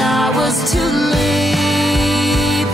I was to leave.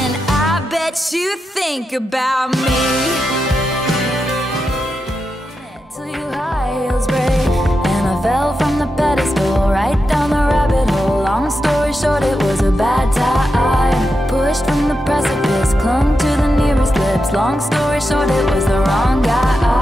And I bet you think about me. Till you high heels break. And I fell from the pedestal right down the rabbit hole. Long story short, it was a bad time. Pushed from the precipice, clung to the nearest lips. Long story short, it was the wrong guy.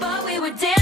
but we were dancing.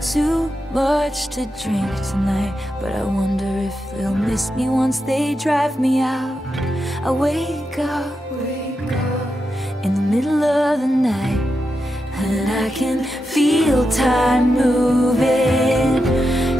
too much to drink tonight But I wonder if they'll miss me once they drive me out. I wake up, wake up in the middle of the night And I can feel time moving.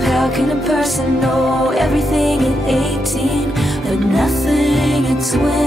How can a person know everything in 18 But nothing at 20